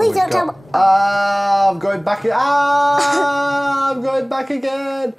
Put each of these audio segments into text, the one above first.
Please don't tell me. Ah, I'm going back. Ah, I'm going back again.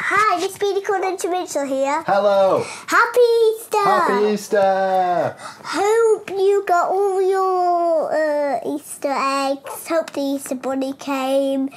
Hi, this is Speedy Corn and Mitchell here. Hello. Happy Easter! Happy Easter. Hope you got all your uh, Easter eggs. Hope the Easter bunny came.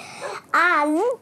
And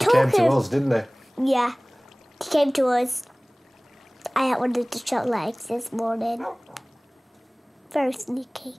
Came to us, didn't they? Yeah, he came to us. I had one of the chocolate eggs this morning. Very sneaky.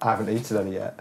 I haven't eaten any yet.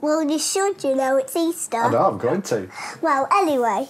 Well, you should, you know, it's Easter. I know, I'm going to. Well, anyway,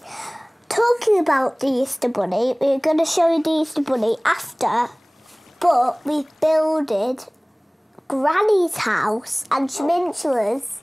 talking about the Easter Bunny, we're going to show you the Easter Bunny after, but we've builded Granny's house and Schminchler's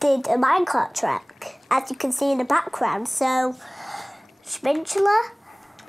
did a minecart track, as you can see in the background. So, Schminchler,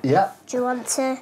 Yeah. do you want to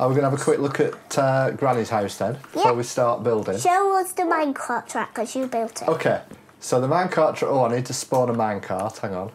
Are we going to have a quick look at uh, Granny's house then? Before we start building. show us the minecart track because you built it? Okay, so the minecart. Tr- oh, I need to spawn a minecart. Hang on.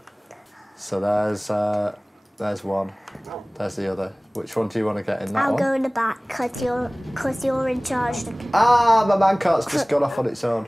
So there's uh, there's one. There's the other. Which one do you want to get in that I'll one? go in the back because you're, cause you're in charge. Ah, my minecart's just gone off on its own.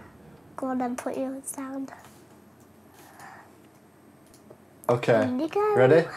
Go on and put yours down. Okay. Ready?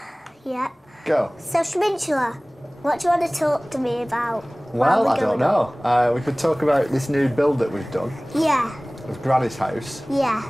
Yeah. Go. So, Schminchler, what do you want to talk to me about? Well, we're I don't know. Uh, we could talk about this new build that we've done Yeah, of Granny's house. yeah,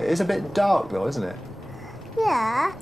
It is a bit dark though, isn't it? yeah.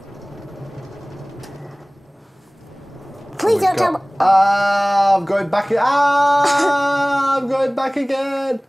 Please don't tell me. got- Ah, I'm going back. Ah, I'm going back again.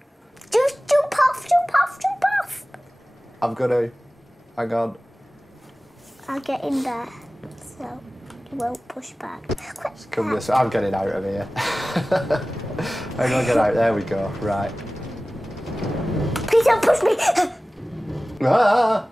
Just jump off, jump off, jump off. I'm gonna. Hang on. I'll get in there so you won't push back. Quick. Come this. I'm getting out of here. I'm gonna get out. There we go. Right. Please don't push me. Ah!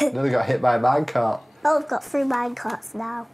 Another got hit by a minecart. oh, I've got three minecarts now.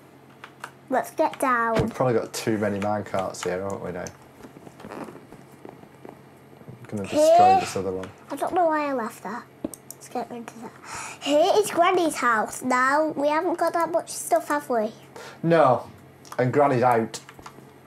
Let's get down. We've probably got too many minecarts here, haven't we now? I'm gonna destroy Here. this other one. I don't know why I left that. Get rid of that. Here is Granny's house. Now, we haven't got that much stuff, have we? No. And Granny's out.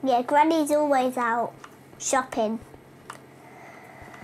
Yeah, Granny's always out shopping.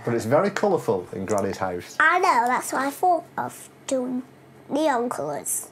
But it's very colourful in Granny's house. I know, that's what I thought of doing neon colours.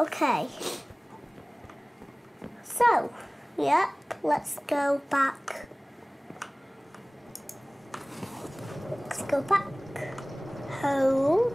Okay. So, yep, let's go back. Let's go back home.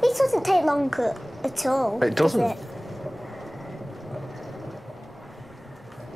This doesn't take long co- at all. It doesn't. Does it?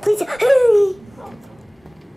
Please. oh,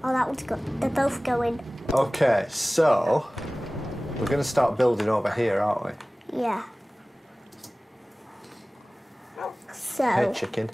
that one's good. They're both going. Okay, so we're gonna start building over here, aren't we? Yeah. So. Hey, chicken.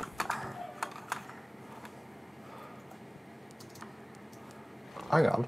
Hang on.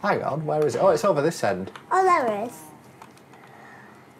Hang on, where is it? Oh, it's over this end. Oh, there it is.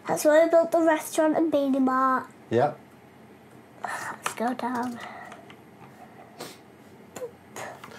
That's where we built the restaurant and Beanie Mart. Yep. Let's go down.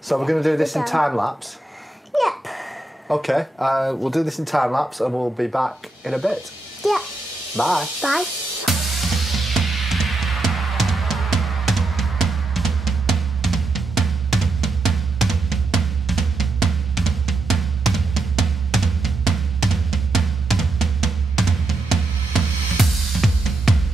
So we're going to do this in time lapse. Yep. Okay, uh, we'll do this in time lapse and we'll be back in a bit. Yep. Bye. Bye.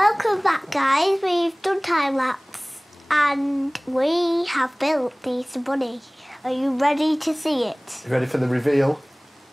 Welcome back, guys. We've done time lapse and we have built the Easter Bunny. Are you ready to see it? You ready for the reveal?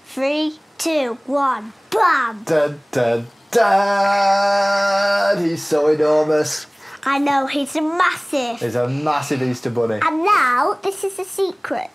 Three, two, one, bam! Dun, dun, dun! He's so enormous. I know, he's massive. He's a massive Easter bunny. And now, this is the secret.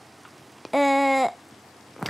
Uh,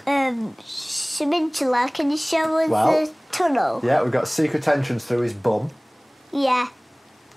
um, Shamintula, can you show us Well- the tunnel? Yeah, we've got a secret entrance through his bum. Yeah,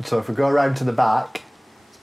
So if we go around to the back,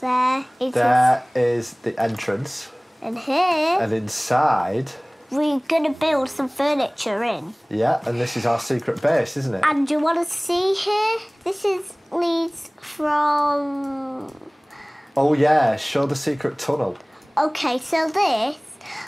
there it is. there is the entrance. And here, And inside, we're going to build some furniture in. yeah, and this is our secret base, isn't it? And you want to see here? This is leads from. Oh yeah, show the secret tunnel. Okay, so this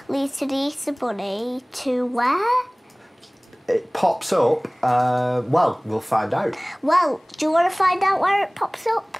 leads to the Easter Bunny to where? Pops up. Uh, well, we'll find out. Well, do you want to find out where it pops up?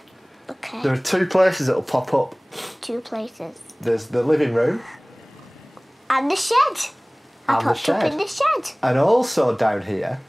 Okay, There are two places it'll pop up. two places. There's the living room, And the shed. I And the popped up in the shed. and also down here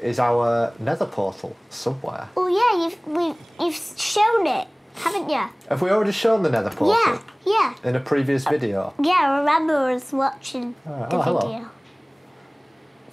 is our nether portal somewhere. Oh yeah, you've we, you've shown it, haven't you? Have we already shown the nether portal Yeah, yeah, in a previous video? yeah. I remember us watching Alright, the oh, hello.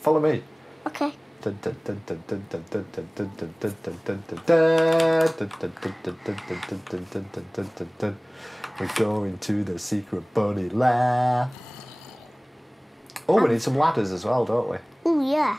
Follow me. Okay. We're going to the secret bunny lair. Oh, we need some ladders as well, don't we? Oh yeah.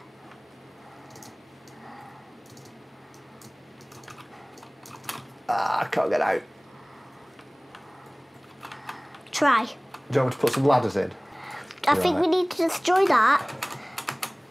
Ah, I can't get out. Try. Do you want me to put some ladders in? I think we need to destroy that.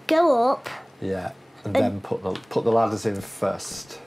Go up. Yeah, and then put the put the ladders in first.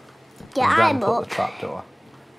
Yeah, and then I'm put up. the trapdoor.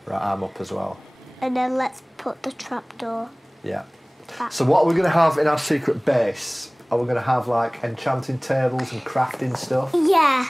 Right, I'm up as well. And then let's put the trapdoor. Yeah. back. So what are we going to have in our secret base? Are we going to have like enchanting tables and crafting stuff? Yeah.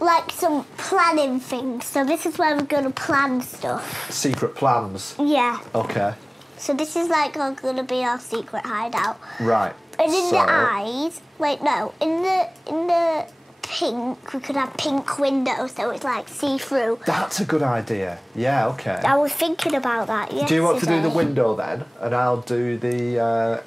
Like some planning things. So this is where we're gonna plan stuff. Secret plans. Yeah. Okay. So this is like gonna be our secret hideout. Right. And in so, the eyes, wait, no, in the in the pink, we could have pink windows, so it's like see through. That's a good idea. Yeah. Okay. I was thinking about that. Yesterday. Do you want to do the window then, and I'll do the uh,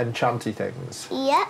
enchanty things? Yep.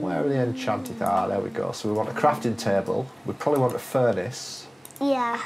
Where are the enchanted? Ah, there we go. So we want a crafting table. We probably want a furnace. Yeah.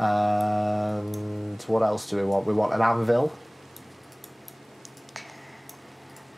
And what else do we want? We want an anvil.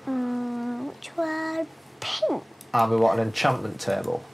Mm, which one? Pink. And we want an enchantment table.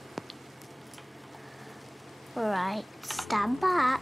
Right. Stand back.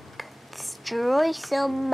Destroy some.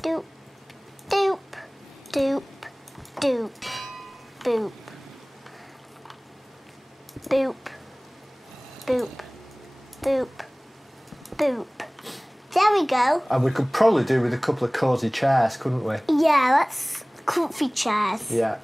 Doop. Doop. Doop. Doop. Boop. Boop. Boop. Boop. Boop. There we go. And we could probably do with a couple of cosy chairs, couldn't we? Yeah, that's comfy chairs. Yeah.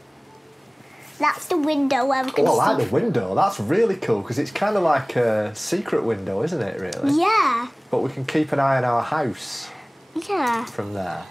That's the window where we can Oh, I like the window. That's really cool because it's kind of like a secret window, isn't it? Really. Yeah. But we can keep an eye on our house Yeah. from there.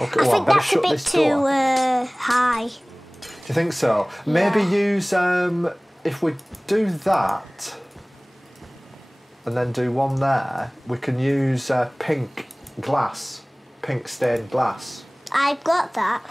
Okay. I well, think better that's a bit too uh, high. Do you think so? Maybe Yeah. use um, if we do that, and then do one there. We can use uh, pink glass, pink stained glass. I've got that.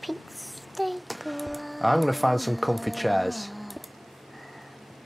Pink stained glass. I'm going to find some comfy chairs.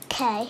Okay.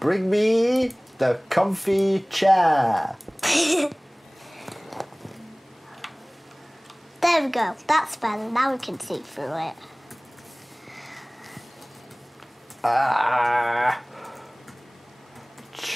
Bring me the comfy chair. There we go. That's better. Now we can see through it. Ah.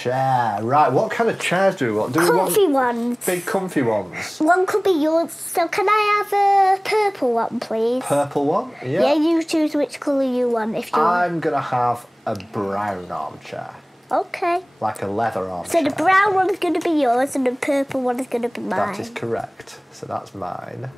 Chair. Right, what kind of chairs do we want? Do we want Comfy ones. big comfy ones? One could be yours. So can I have a purple one, please? Purple one? yeah. Yeah, you choose which colour you want if you I'm going to have a brown armchair. Okay. Like a leather armchair. So the brown one is going to be yours and the purple one is going to be mine. That is correct. So that's mine.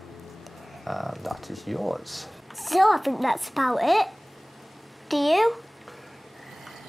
And that is yours. So I think that's about it. Do you?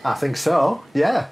I think so, yeah.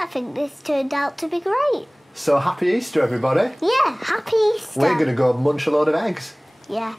I think this turned out to be great. So happy Easter, everybody. Yeah, happy Easter. We're going to go munch a load of eggs. Yeah.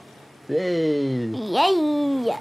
Yay. Yay.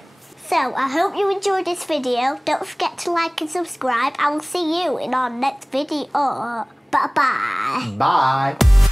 So I hope you enjoyed this video. Don't forget to like and subscribe. I will see you in our next video. Bye bye. Bye.